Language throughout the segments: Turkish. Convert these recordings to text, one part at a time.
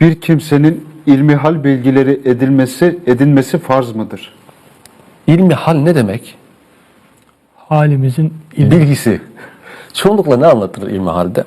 Bir kimsenin ilmihal bilgileri edilmesi edinmesi farz mıdır? İlmi hal ne demek? Halimizin ilmi. Bilgisi. Çoğunlukla ne anlatılır ilmi halde?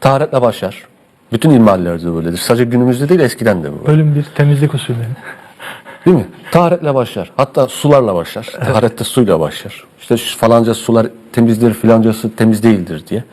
Taharetle başlar. Bütün ilmi hallerde böyledir. Sadece günümüzde değil eskiden de bu. Bölüm bir temizlik usulleri. Değil mi? Taharetle başlar. Hatta sularla başlar. Taharette suyla başlar. İşte şu falanca sular temizdir, filancası temiz değildir diye.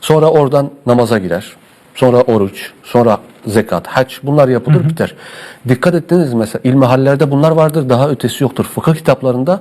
Sonra oradan namaza girer. Sonra oruç, sonra zekat, hac bunlar yapılır biter. Dikkat ettiniz mesela ilmihallerde bunlar vardır daha ötesi yoktur. Fıkıh kitaplarında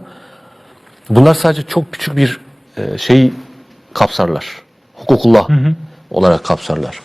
bunlar sadece çok küçük bir e, şeyi kapsarlar. Hukukullah olarak kapsarlar.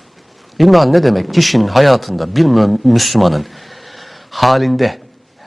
İlmihal ne demek? Kişinin hayatında bir mü- Müslümanın halinde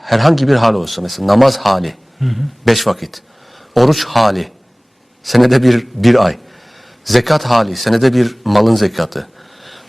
herhangi bir hal olsa mesela namaz hali beş vakit oruç hali senede bir bir ay zekat hali senede bir malın zekatı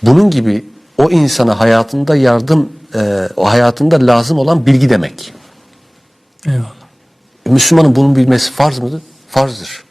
bunun gibi o insana hayatında yardım e, o hayatında lazım olan bilgi demek. Eyvallah. Müslümanın bunun bilmesi farz mıdır? Farzdır.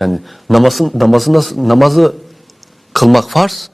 Yani namazın namazı nasıl namazı kılmak farz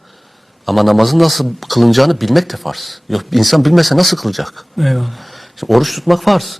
ama namazın nasıl kılınacağını bilmek de farz. Yok insan bilmese nasıl kılacak? Eyvallah. Şimdi oruç tutmak farz.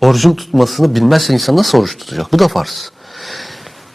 Orucun tutmasını bilmezse insan nasıl oruç tutacak? Bu da farz.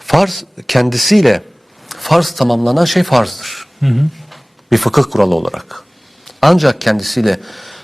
Farz kendisiyle farz tamamlanan şey farzdır. Bir fıkıh kuralı olarak. Ancak kendisiyle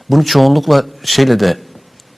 bunu çoğunlukla şeyle de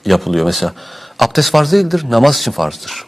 yapılıyor mesela. Abdest farz değildir, namaz için farzdır.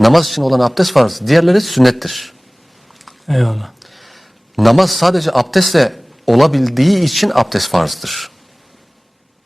Namaz için olan abdest farz, diğerleri sünnettir. Eyvallah. Namaz sadece abdestle olabildiği için abdest farzdır.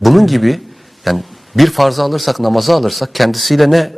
Bunun gibi yani bir farzı alırsak namazı alırsak kendisiyle ne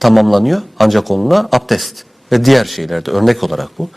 tamamlanıyor? Ancak onunla abdest ve diğer şeylerde örnek olarak bu.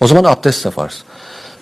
O zaman abdest de farz.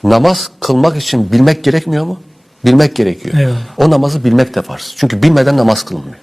Namaz kılmak için bilmek gerekmiyor mu? Bilmek gerekiyor. Eyvallah. O namazı bilmek de farz. Çünkü bilmeden namaz kılınmıyor.